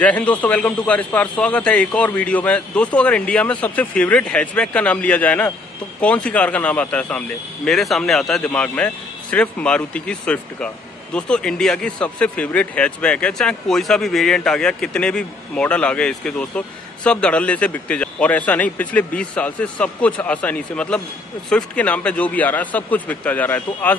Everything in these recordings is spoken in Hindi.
जय हिंद दोस्तों वेलकम टू कार स्पार स्वागत है एक और वीडियो में। दोस्तों, अगर इंडिया में सबसे फेवरेट हैचबैक का नाम लिया जाए ना तो कौन सी कार का नाम आता है सामने? मेरे सामने आता है दिमाग में सिर्फ़ मारुति की स्विफ्ट का। दोस्तों इंडिया की सबसे फेवरेट हैचबैक है, चाहे कोई सा भी वेरिएंट आ गया, कितने भी मॉडल आ गए इसके दोस्तों, सब धड़ल्ले से बिकते जाए और ऐसा नहीं, पिछले 20 साल से सब कुछ आसानी से मतलब स्विफ्ट के नाम पे जो भी आ रहा है, सब कुछ बिकता जा रहा है। तो आज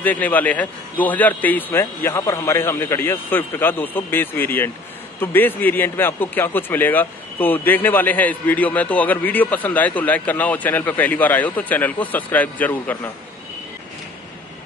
देखने वाले हैं 2023 में यहाँ पर हमारे सामने खड़ी है स्विफ्ट का, दोस्तों बेस वेरिएंट तो बेस वेरिएंट में आपको क्या कुछ मिलेगा? तो देखने वाले हैं इस वीडियो में। तो अगर वीडियो पसंद आए तो लाइक करना और चैनल पर पहली बार आए हो तो चैनल को सब्सक्राइब ज़रूर करना।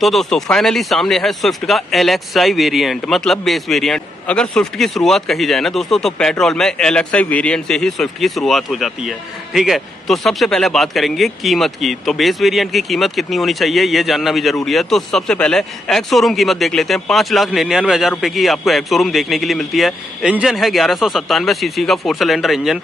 तो दोस्तों फाइनली सामने है स्विफ्ट का एल वेरियंट मतलब बेस वेरिएंट अगर स्विफ्ट की शुरुआत कही जाए ना दोस्तों तो पेट्रोल में एल वेरिएंट से ही स्विफ्ट की शुरुआत हो जाती है। ठीक है? तो सबसे पहले बात करेंगे कीमत की। तो बेस वेरिएंट की कीमत कितनी होनी चाहिए, ये जानना भी ज़रूरी है। तो सबसे पहले एक्स शोरूम कीमत देख लेते हैं। पाँच लाख निन्यानवे हज़ार रुपए की आपको एक्स शोरूम देखने के लिए मिलती है। इंजन है ग्यारह सौ सत्तानवे सीसी का फोर सिलेंडर इंजन।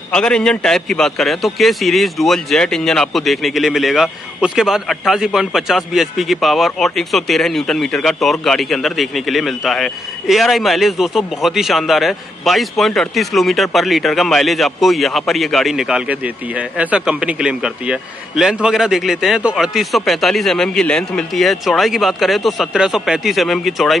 अगर इंजन टाइप की बात करें तो के सीरीज़ डुअल जेट इंजन आपको देखने के लिए मिलेगा। उसके बाद अट्ठासी पॉइंट पचास बी की पावर और 113 न्यूटन मीटर का टॉर्क गाड़ी के अंदर देखने के लिए मिलता है। एआरआई माइलेज दोस्तों बहुत ही शानदार है। बाईस किलोमीटर पर लीटर का माइलेज आपको यहाँ पर ये गाड़ी निकाल के देती है। ऐसा कंपनी क्लेम करती है। लेंथ वगैरह देख लेते हैं तो अड़तीस सौ mm की लेंथ मिलती है। चौड़ाई की बात करें तो सत्रह सौ mm की चौड़ाई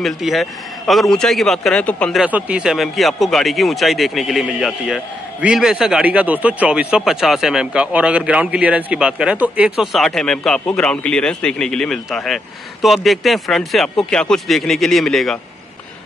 मिलती है। अगर ऊंचाई की बात करें तो पंद्रह सौ mm की आपको गाड़ी की ऊंचाई देखने के लिए मिल जाती है। व्हील बेस है गाड़ी का दोस्तों 2450 एम mm का। और अगर ग्राउंड क्लियरेंस की बात करें तो 160 एम mm का आपको ग्राउंड क्लियरेंस देखने के लिए मिलता है। तो अब देखते हैं फ्रंट से आपको क्या कुछ देखने के लिए मिलेगा।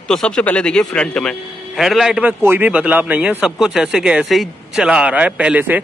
तो सबसे पहले देखिए फ्रंट में। हेडलाइट में कोई भी बदलाव नहीं है, सब कुछ ऐसे के ऐसे ही चला आ रहा है पहले से।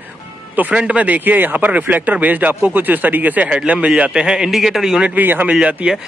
तो फ्रंट में देखिए, यहाँ पर रिफ्लेक्टर बेस्ड आपको कुछ इस तरीके से हेडलैम्प मिल जाते हैं। इंडिकेटर यूनिट भी यहाँ मिल जाती है।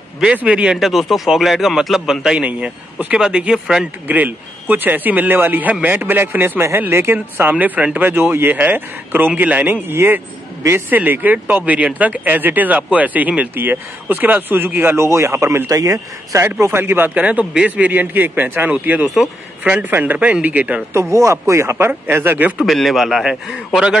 बेस वेरिएंट है दोस्तों, फॉग लाइट का मतलब बनता ही नहीं है। उसके बाद देखिए फ्रंट ग्रिल, कुछ ऐसी मिलने वाली है। मैट ब्लैक फिनिश में है, लेकिन सामने फ्रंट में जो ये है, क्रोम की लाइनिंग, ये बेस से लेकर टॉप वेरिएंट तक एज इट इज़ आपको ऐसे ही मिलती है। उसके बाद सुजुकी का लोगो यहाँ पर मिलता ही है। साइड प्रोफ़ाइल की बात करें तो बेस वेरिएंट की एक पहचान होती है दोस्तों फ्रंट फेंडर पे इंडिकेटर तो वो आपको यहाँ पर एज अ गिफ्ट मिलने वाला है। और अगर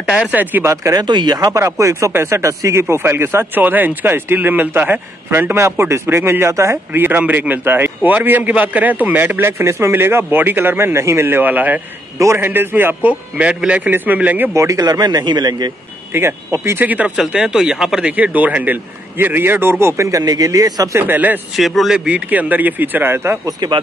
टायर साइज़ की बात करें तो यहाँ पर आपको एक सौ अस्सी की प्रोफ़ाइल के साथ चौदह इंच का स्टील रिम मिलता है। फ्रंट में आपको डिस्क ब्रेक मिल जाता है रियर ड्रम ब्रेक मिलता है। ओआरवीएम की बात करें तो मैट ब्लैक फिनिश में मिलेगा बॉडी कलर में नहीं मिलने वाला है। डोर हैंडल्स भी आपको मैट ब्लैक फिनिश में मिलेंगे बॉडी कलर में नहीं मिलेंगे। ठीक है? और पीछे की तरफ़ चलते हैं तो यहाँ पर देखिए डोर हैंडल ये रियर डोर को ओपन करने के लिए सबसे पहले शेब्रोले बीट के अंदर ये फीचर आया था। उसके बाद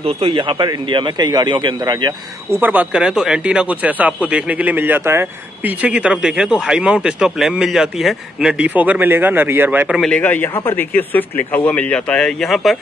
दोस्तों यहाँ पर इंडिया में कई गाड़ियों के अंदर आ गया। ऊपर बात करें तो एंटीना कुछ ऐसा आपको देखने के लिए मिल जाता है। पीछे की तरफ़ देखें तो हाई माउंट स्टॉप लैम्प मिल जाती है। न डिफोगर मिलेगा, न रियर वाइपर मिलेगा। यहाँ पर देखिए स्विफ्ट लिखा हुआ मिल जाता है। यहाँ पर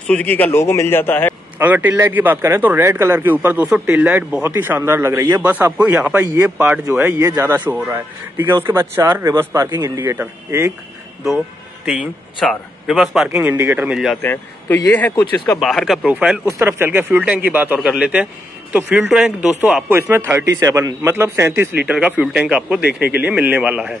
सुजुकी का लोगो मिल जाता है। अगर टेल लाइट की बात करें तो रेड कलर के ऊपर दोस्तों टेल लाइट बहुत ही शानदार लग रही है। बस आपको यहाँ पर ये पार्ट जो है, ये ज़्यादा शो हो रहा है। ठीक है, उसके बाद चार रिवर्स पार्किंग इंडिकेटर एक, दो, तीन, चार। रिवर्स पार्किंग इंडिकेटर मिल जाते हैं। तो ये है कुछ इसका बाहर का प्रोफ़ाइल उस तरफ़ चल के फ्यूल टैंक की बात और कर लेते हैं। तो फ्यूल टैंक दोस्तों आपको इसमें थर्टी सेवन मतलब सैंतीस लीटर का फ्यूल टैंक आपको देखने के लिए मिलने वाला है।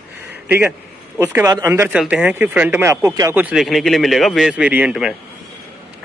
ठीक है, उसके बाद अंदर चलते हैं कि फ्रंट में आपको क्या कुछ देखने के लिए मिलेगा वेस वेरियंट में।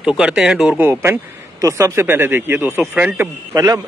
तो करते हैं डोर को ओपन तो सबसे पहले देखिए दोस्तों फ्रंट मतलब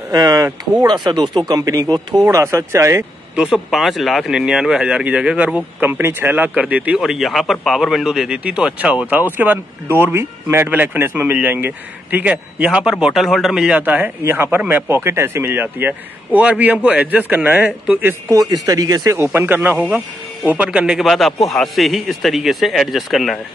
थोड़ा सा दोस्तों कंपनी को थोड़ा सा चाहे दोस्तों पाँच लाख निन्यानवे हज़ार की जगह अगर वो कंपनी छह लाख कर देती और यहाँ पर पावर विंडो दे देती तो अच्छा होता। उसके बाद डोर भी मैट ब्लैक फिनिश में मिल जाएँगे। ठीक है? यहाँ पर बॉटल होल्डर मिल जाता है, यहाँ पर मैप पॉकेट ऐसी मिल जाती है। और ओ हमको एडजस्ट करना है तो इसको इस तरीके से ओपन करना होगा। ओपन करने के बाद आपको हाथ से ही इस तरीके से एडजस्ट करना है।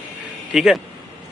ठीक है?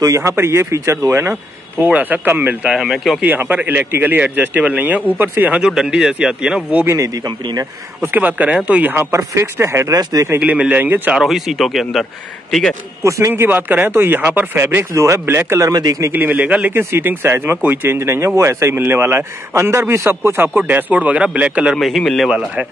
तो यहाँ पर ये फीचर जो है ना थोड़ा सा कम मिलता है हमें, क्योंकि यहाँ पर इलेक्ट्रिकली एडजस्टेबल नहीं है। ऊपर से यहाँ जो डंडी जैसी आती है ना, वो भी नहीं दी कंपनी ने। उसके बाद करें तो यहाँ पर फिक्स्ड हेडरेस्ट देखने के लिए मिल जाएँगे चारों ही सीटों के अंदर, ठीक है? कुशनिंग की बात करें तो यहाँ पर फेब्रिक जो है ब्लैक कलर में देखने के लिए मिलेगा, लेकिन सीटिंग साइज़ में कोई चेंज नहीं है, वो ऐसा ही मिलने वाला है। अंदर भी सब कुछ आपको डैशबोर्ड वगैरह ब्लैक कलर में ही मिलने वाला है।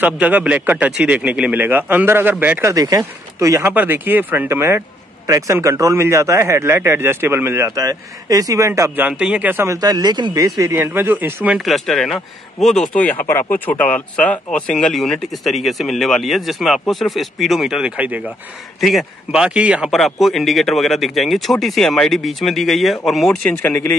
सब जगह ब्लैक का टच ही देखने के लिए मिलेगा। अंदर अगर बैठकर देखें तो यहाँ पर देखिए फ्रंट में ट्रैक्शन कंट्रोल मिल जाता है, हेडलाइट एडजस्टेबल मिल जाता है। एसी वेंट आप जानते ही हैं कैसा मिलता है, लेकिन बेस वेरिएंट में जो इंस्ट्रूमेंट क्लस्टर है ना, वो दोस्तों यहाँ पर आपको छोटा सा और सिंगल यूनिट इस तरीके से मिलने वाली है, जिसमें आपको सिर्फ़ स्पीडोमीटर दिखाई देगा। ठीक है? बाकी यहाँ पर आपको इंडिकेटर वगैरह दिख जाएँगे। छोटी सी एम बीच में दी गई है और मोड चेंज करने के लिए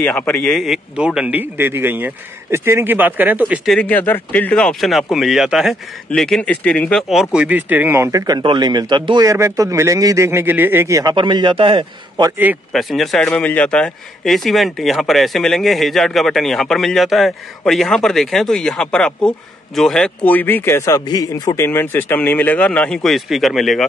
यहाँ पर ये एक दो डंडी दे दी गई है। स्टेयरिंग की बात करें तो स्टेयरिंग के अंदर टिल्ट का ऑप्शन आपको मिल जाता है, लेकिन स्टेयरिंग पे और कोई भी स्टेयरिंग माउंटेड कंट्रोल नहीं मिलता। दो एयरबैग तो मिलेंगे ही देखने के लिए, एक यहाँ पर मिल जाता है और एक पैसेंजर साइड में मिल जाता है। एसी वेंट यहाँ पर ऐसे मिलेंगे, हेजार्ड का बटन यहाँ पर मिल जाता है। और यहाँ पर देखें तो यहाँ पर आपको जो है कोई भी कैसा भी इंफोटेनमेंट सिस्टम नहीं मिलेगा, ना ही कोई स्पीकर मिलेगा।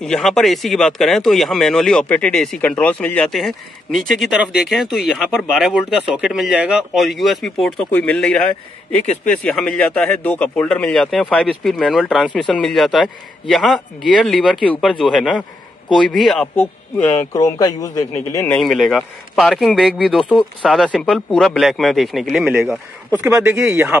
यहाँ पर एसी की बात करें तो यहाँ मैनुअली ऑपरेटेड एसी कंट्रोल्स मिल जाते हैं। नीचे की तरफ़ देखें तो यहाँ पर 12 वोल्ट का सॉकेट मिल जाएगा और यूएसबी पोर्ट तो कोई मिल नहीं रहा है। एक स्पेस यहाँ मिल जाता है, दो कप होल्डर मिल जाते हैं फाइव स्पीड मैनुअल ट्रांसमिशन मिल जाता है। यहाँ गियर लीवर के ऊपर जो है ना कोई भी आपको क्रोम का यूज़ देखने के लिए नहीं मिलेगा। पार्किंग बैग भी दोस्तों, सादा सिंपल, पूरा ब्लैक में देखने के लिए मिलेगा। उसके बाद देखिए, यहाँ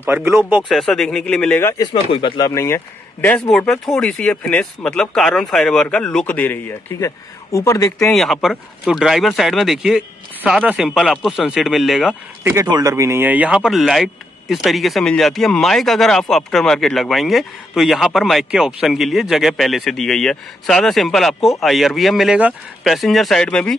पर ग्लोब बॉक्स ऐसा देखने के लिए मिलेगा, इसमें कोई बदलाव नहीं है। डैशबोर्ड पर थोड़ी सी ये फिनिश मतलब कार्बन फाइबर का लुक दे रही है, ठीक है? ऊपर देखते हैं यहाँ पर तो ड्राइवर साइड में देखिए, सादा सिंपल आपको सनसेट मिल लेगा, टिकट होल्डर भी नहीं है। यहाँ पर लाइट इस तरीके से मिल जाती है। माइक अगर आप आफ्टर मार्केट लगवाएँगे तो यहाँ पर माइक के ऑप्शन के लिए जगह पहले से दी गई है। सादा सिंपल आपको आई मिलेगा, पैसेंजर साइड में भी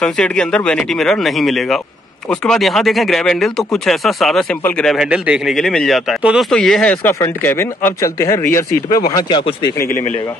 सनसेट के अंदर वेनिटी मिरर नहीं मिलेगा। उसके बाद यहाँ देखें ग्रैब हैंडल तो कुछ ऐसा सादा सिंपल ग्रैब हैंडल देखने के लिए मिल जाता है। तो दोस्तों, ये है इसका फ्रंट कैबिन अब चलते हैं रियर सीट पे, वहाँ क्या कुछ देखने के लिए मिलेगा।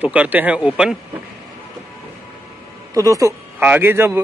तो करते हैं ओपन तो दोस्तों आगे जब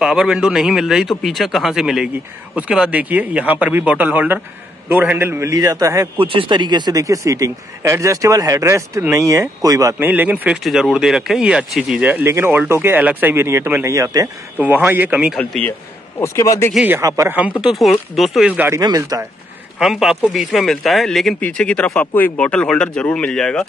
पावर विंडो नहीं मिल रही तो पीछे कहाँ से मिलेगी? उसके बाद देखिए, यहाँ पर भी बॉटल होल्डर डोर हैंडल मिल जाता है। कुछ इस तरीके से देखिए सीटिंग एडजस्टेबल हेडरेस्ट नहीं है, कोई बात नहीं, लेकिन फिक्स्ड ज़रूर दे रखे ये अच्छी चीज़ है। लेकिन ऑल्टो के एलेक्साई वेरिएंट में नहीं आते हैं तो वहाँ ये कमी खलती है। उसके बाद देखिए, यहाँ पर हम्प तो दोस्तों इस गाड़ी में मिलता है। हम्प आपको बीच में मिलता है, लेकिन पीछे की तरफ़ आपको एक बॉटल होल्डर ज़रूर मिल जाएगा।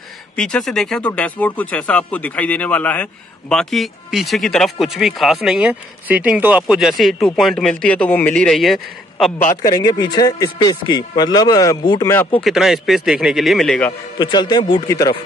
पीछे से देखें तो डैशबोर्ड कुछ ऐसा आपको दिखाई देने वाला है। बाकी पीछे की तरफ़ कुछ भी खास नहीं है। सीटिंग तो आपको जैसे टू पॉइंट मिलती है तो वो मिल ही रही है। अब बात करेंगे पीछे स्पेस की। मतलब बूट में आपको कितना स्पेस देखने के लिए मिलेगा। तो चलते हैं बूट की तरफ़।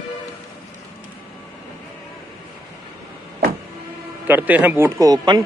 करते हैं बूट को ओपन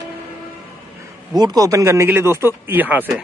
बूट को ओपन करने के लिए दोस्तों, यहाँ से।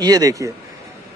ये देखिए,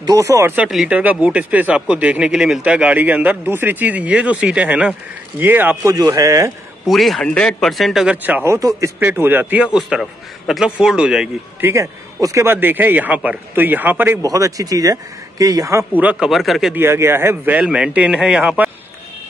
दो सौ अड़सठ लीटर का बूट स्पेस आपको देखने के लिए मिलता है गाड़ी के अंदर। दूसरी चीज़, ये जो सीटें हैं ना, ये आपको जो है, पूरी हंड्रेड परसेंट अगर चाहो तो स्प्लिट हो जाती है उस तरफ़ मतलब फोल्ड हो जाएगी, ठीक है? उसके बाद देखें यहाँ पर तो यहाँ पर एक बहुत अच्छी चीज़ है कि यहाँ पूरा कवर करके दिया गया है वेल मेंटेन है यहाँ पर।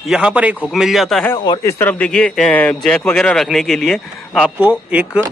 यहाँ पर एक हुक मिल जाता है और इस तरफ़ देखिए जैक वगैरह रखने के लिए आपको एक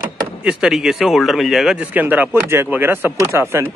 इस तरीके से होल्डर मिल जाएगा, जिसके अंदर आपको जैक वगैरह सब कुछ आसान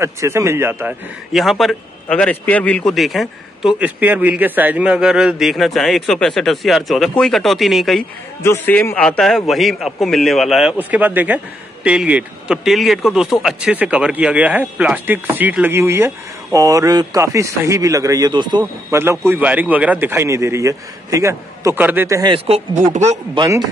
अच्छे से मिल जाता है। यहाँ पर अगर स्पेयर व्हील को देखें तो स्पेयर व्हील के साइज़ में अगर देखना चाहें, एक सौ पैंसठ, अस्सी आर चौदह, कोई कटौती नहीं कही। जो सेम आता है, वही आपको मिलने वाला है। उसके बाद देखें टेल गेट तो टेल गेट को दोस्तों अच्छे से कवर किया गया है। प्लास्टिक सीट लगी हुई है और काफ़ी सही भी लग रही है दोस्तों। मतलब कोई वायरिंग वगैरह दिखाई नहीं दे रही है। ठीक है? तो कर देते हैं इसको। बूट को बंद।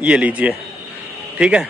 ये लीजिए। ठीक है?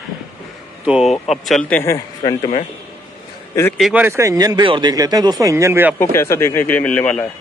तो अब चलते हैं फ्रंट में। एक बार इसका इंजन बे और देख लेते हैं। दोस्तों, इंजन बे आपको कैसा देखने के लिए मिलने वाला है।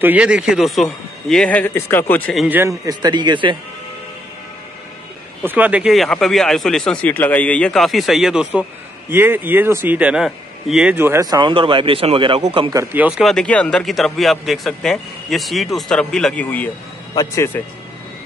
तो ये देखिए दोस्तों, ये है इसका कुछ इंजन इस तरीके से। उसके बाद देखिए, यहाँ पे भी आइसोलेशन सीट लगाई गई है। काफ़ी सही है दोस्तों। ये ये जो सीट है ना, ये जो है साउंड और वाइब्रेशन वगैरह को कम करती है। उसके बाद देखिए, अंदर की तरफ़ भी आप देख सकते हैं, ये सीट उस तरफ़ भी लगी हुई है, अच्छे से।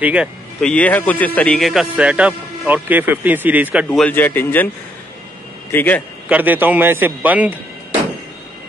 ठीक है? तो ये है कुछ इस तरीके का सेटअप और के फिफ्टीन सीरीज़ का डुअल जेट इंजन ठीक है? कर देता हूँ मैं इसे बंद।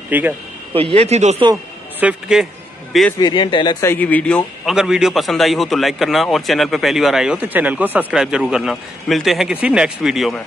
ठीक है? तो ये थी दोस्तों स्विफ्ट के बेस वेरिएंट एलएक्सआई की वीडियो अगर वीडियो पसंद आई हो तो लाइक करना और चैनल पर पहली बार आई हो तो चैनल को सब्सक्राइब ज़रूर करना। मिलते हैं किसी नेक्स्ट वीडियो में।